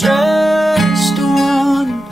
just one.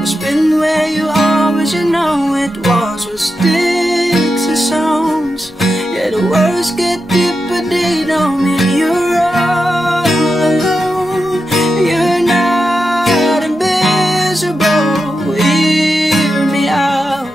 It's been where you always, you know it was with sticks and stones. Yeah, the words get deeper, they don't mean you're all alone. You're not invisible. Hear me out.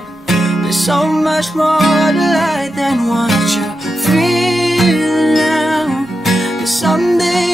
There's so much more to life than what you're feeling now. Someday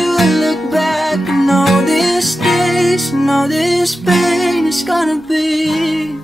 and all this pain is gonna be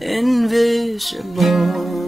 invisible.